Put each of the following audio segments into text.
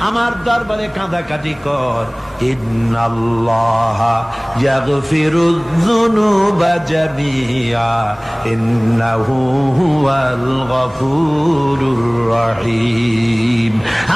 আমার দরবারে কাঁদাকাটি কর।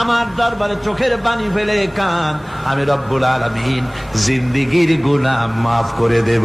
আমার দরবারে চোখের পানি ফেলে কান। আমি রব্বুল আলামিন জিন্দেগীর গুনাহ মাফ করে দেব।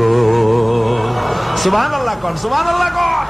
সুবহানাল্লাহ কর সুবহানাল্লাহ কর।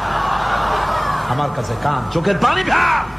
আমার কাছে কান, চোখের পানি ফেল।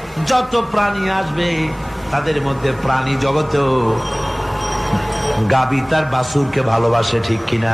যত প্রাণী আসবে, তাদের মধ্যে প্রাণী জগতেও গাবি তার বাসুরকে ভালোবাসে ঠিক কিনা,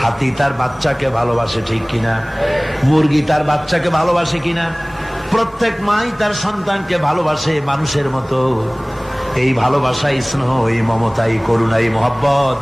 হাতি তার বাচ্চাকে ভালোবাসে ঠিক কিনা, মুরগি তার বাচ্চাকে ভালোবাসে কিনা, প্রত্যেক মাই তার সন্তানকে ভালোবাসে মানুষের মতো। এই ভালোবাসা স্নেহ, এই মমতা, এই করুণা, এই মহব্বত।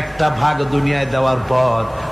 একটা ভাগ দুনিয়ায় দেওয়ার পর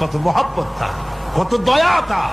কত মহব্বত তার কত দয়া তার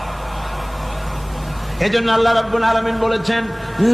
এজন্য আল্লাহ রাব্বুল আলামিন বলেছেন,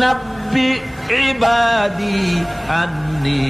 নাব্বি ইবাদি আন্নি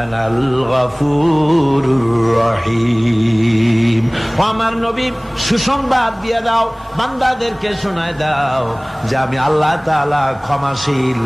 আনাল গফুরুর রহিম। আমার নবী, সুসংবাদ দিয়ে দাও, বান্দাদেরকে শোনায় দাও যে আমি আল্লাহ তাআলা ক্ষমাশীল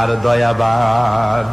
আর দয়াবান।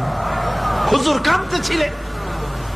হুজুর কাঁদতেছিলেন।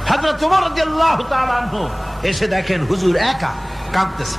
হাজরত তোমার রাদিয়াল্লাহু তাআলা আনহু এসে দেখেন হুজুর একা কাঁদতেছে।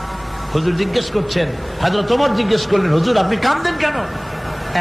হুজুর জিজ্ঞেস করছেন হাজরত তোমার জিজ্ঞেস করলেন, হুজুর, আপনি কাঁদতেন কেন?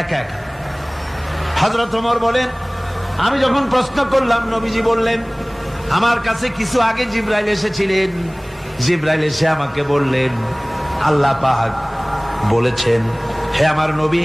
একা একা। হজরত ওমর বলেন, আমি যখন প্রশ্ন করলাম, নবীজি বললেন, আমার কাছে কিছু আগে জিব্রাইল এসেছিলেন। জিব্রাইল এসে আমাকে বললেন, আল্লাহ পাক বলেছেন, হে আমার নবী,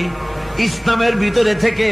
ইসলামের ভিতরে থেকে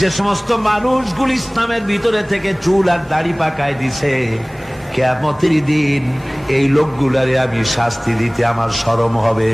যে সমস্ত মানুষগুলি ইসলামের ভিতরে থেকে চুল আর দাড়ি পাকায় দিছে কেমতের দিন এই লোকগুলারে আমি শাস্তি দিতে আমার সরম হবে।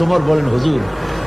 তোমার বলেন, হুজুর,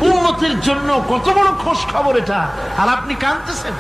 উম্মতের জন্য কত বড় খোঁজ খবর এটা, আর আপনি কাঁদতেছেন?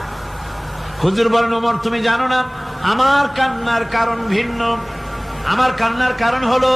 হুজুর বলেন, ওমর, তুমি জানো না, আমার কান্নার কারণ ভিন্ন। আমার কান্নার কারণ হলো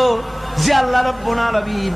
যে আল্লাহ রব্বুল আলামিন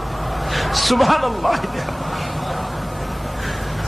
সুবহানাল্লাহ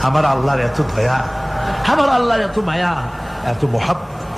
আমার আল্লাহর এত দয়া আমার আল্লাহর এত মায়া এত মহাব্বত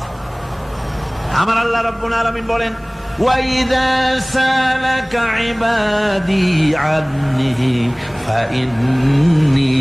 আমার আল্লাহ রব্বুল আলামিন বলেন وَإِذَا سَأَلَكَ عِبَادِي عَنِّي فَإِنِّي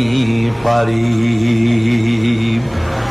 قَرِيب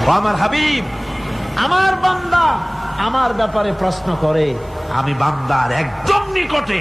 ও আমার হাবিব আমার বান্দা আমার ব্যাপারে প্রশ্ন করে আমি বান্দার একদম নিকটে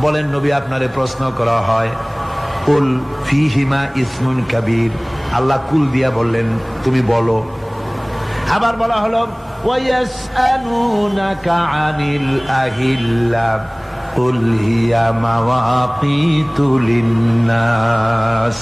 বলেন, নবী, আপনারে প্রশ্ন করা হয়, কুল ফিহিমা ইসমুন কাবীর। আল্লাহ কুল দিয়া বললেন, তুমি বলো। আবার বলা হলো ওয়াসআলুনাকা আনিল আহিল্লা, কুল হিয়া মাওয়াকিতু লিন্নাস।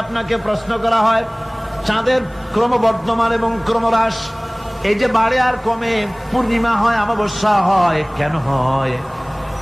আপনাকে প্রশ্ন করা হয়, চাঁদের ক্রমবর্ধমান এবং ক্রমহ্রাস, এই যে বাড়ে আর কমে, পূর্ণিমা হয়, অমাবস্যা হয়, কেন হয়?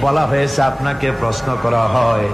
বলা হয়েছে, আপনাকে প্রশ্ন করা হয়।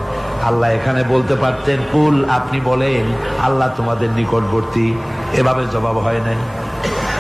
আল্লাহ এখানে বলতে পারতেন, কুল, আপনি বলেন, আল্লাহ তোমাদের নিকটবর্তী। এভাবে জবাব হয় নাই।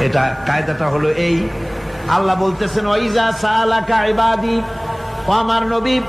এটা, কায়দাটা হলো এই। আল্লাহ বলতেছেন ওইজা সালাকা ইবাদি আমার নবী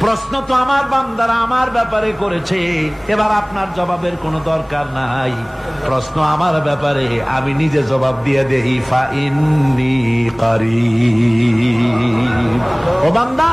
প্রশ্ন তো আমার বান্দারা আমার ব্যাপারে করেছে। এবার আপনার জবাবের কোনো দরকার নাই। প্রশ্ন আমার ব্যাপারে, আমি নিজে জবাব দিয়ে দেই, ফা কারি ও বান্দা,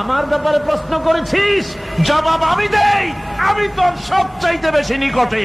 আমার ব্যাপারে প্রশ্ন করেছিস? জবাব আমি দেই। আমি তোর সবচাইতে বেশি নিকটে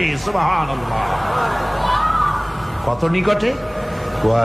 কত নিকটে? ওয়া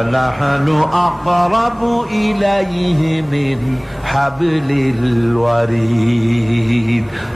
আকরাবু ইলাইহি মিন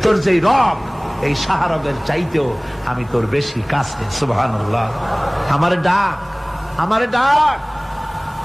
তোর এই চাইতেও আমি তোর বেশি কাছে আমার ডাক আমার ডাক।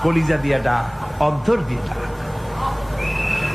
কলিজা ডাক, অন্তর দিয়ে ডাক।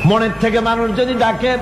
মনের থেকে মানুষ যদি ডাকে,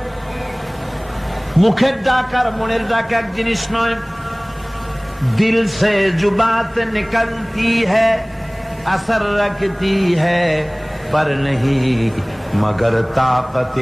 মুখের ডাক আর মনের ডাক এক জিনিস নয়। দিল সে জুবাত নিকলতি হ্যাঁ असर রাখতি হ্যাঁ पर नहीं مگر طاقت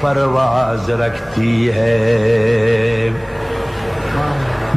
پرواز رکھتی ہے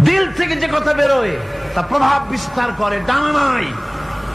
দিল থেকে যে কথা বেরোয় তা প্রভাব বিস্তার করে ডানা নাই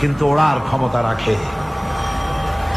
কিন্তু ওড়ার ক্ষমতা রাখে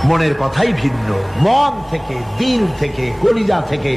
মনের কথাই ভিন্ন মন থেকে দিল থেকে কলিজা থেকে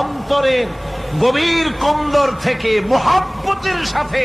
অন্তরের গভীর কন্দর থেকে মোহাব্বতের সাথে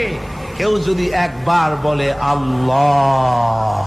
কেউ যদি একবার বলে আল্লাহ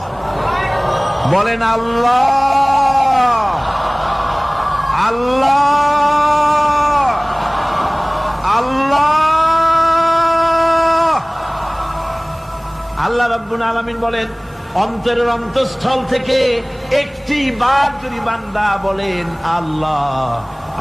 বলেন আল্লাহ রাব্বুল আলামিন বলেন, অন্তরের অন্তঃস্থল থেকে একটি বার যদি বান্দা বলেন আল্লাহ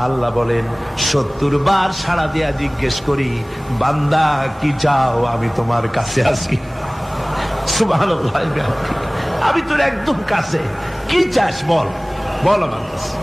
আল্লাহ বলেন, সত্তর বার সাড়া দিয়া জিজ্ঞেস করি, বান্দা, কি চাও আমি তোমার কাছে আসি? আমি তোর একদম কাছে। কি চাস বল? বল আমার কাছে।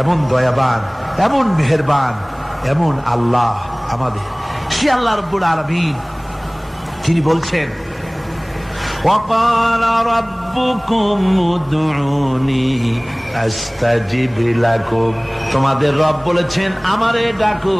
এমন দয়াবান, এমন মেহেরবান, এমন আল্লাহ আমাদের। সে আল্লাহ রব্বুল আলামিন, তিনি বলছেন وقال ربكم ادعوني استجب لكم তোমাদের রব বলেছেন আমারে ডাকো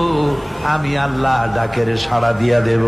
আমি আল্লাহ ডাকের সাড়া দিয়া দেব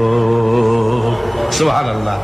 সুবহানাল্লাহ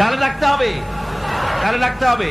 কারে ডাকতে হবে কারে ডাকতে হবে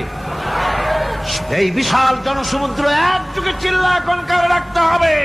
এই বিশাল জনসমুদ্র একযোগে চিল্লা এখন কারে ডাকতে হবে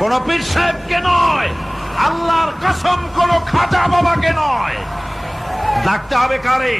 কোন পীর সাহেবকে নয় আল্লাহর কসম কোন খাজা বাবাকে নয় ডাকতে হবে কারে?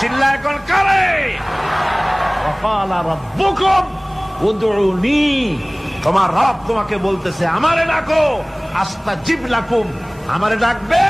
চিল্লা এখন কারে? তোমার রব তোমাকে বলতেছে, আমারে ডাকো আস্তা জীব লাকুম। আমারে ডাকবে,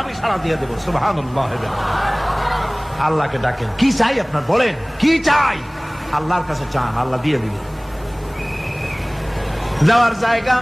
আমি সাড়া দিয়ে দেবো। সুহান আল্লাহকে ডাকেন। কি চাই আপনার বলেন? কি চাই? আল্লাহর কাছে চান, আল্লাহ দিয়ে দিবেন। যাওয়ার জায়গা,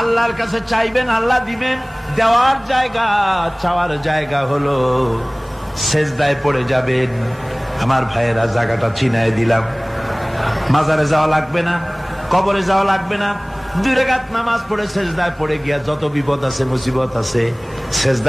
আল্লাহর কাছে চাইবেন, আল্লাহ দিবেন। দেওয়ার জায়গা, চাওয়ার জায়গা হলো সেজদায় পড়ে যাবেন। আমার ভাইয়েরা জায়গাটা চিনায় দিলাম। মাজারে যাওয়া লাগবে না, কবরে যাওয়া লাগবে না। দুই নামাজ পড়ে পড়ে গিয়া যত বিপদ আছে, মুসিবত আছে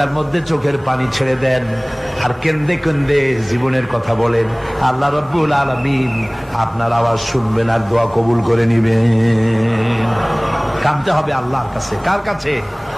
মধ্যে চোখের পানি ছেড়ে দেন আর কেন্দে কেন্দে জীবনের কথা বলেন। আল্লাহ রব্বুল আলমিন আপনার আওয়াজ শুনবেন আর দোয়া কবুল করে নিবেন। কামতে হবে আল্লাহর কাছে। কার কাছে?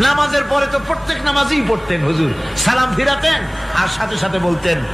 নামাজের পরে তো প্রত্যেক নামাজই পড়তেন হুজুর। সালাম ফিরাতেন আর সাথে সাথে বলতেন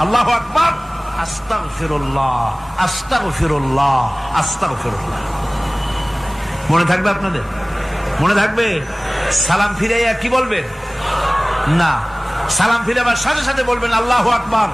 আল্লাহু আকবার মনে থাকবে আপনাদের? মনে থাকবে? সালাম ফিরাইয়া কি বলবেন? না। সালাম ফিরে আবার সাথে সাথে বলবেন, আল্লাহ আকবার।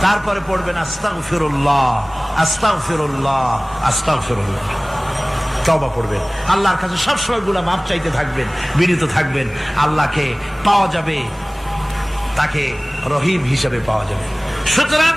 তারপরে পড়বেন আস্তাগ ফিরুল্লাহ আস্তাগ ফিরুল্লাহ আস্তাগ ফিরুল্লাহ তবা করবেন। আল্লাহর কাছে সবসময়গুলা মাপ চাইতে থাকবেন, বিনীত থাকবেন। আল্লাহকে পাওয়া যাবে, তাকে রহিম হিসাবে পাওয়া যাবে। সুতরাং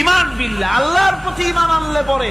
ইমান বিল্লা আল্লাহর প্রতি ইমান আনলে পরে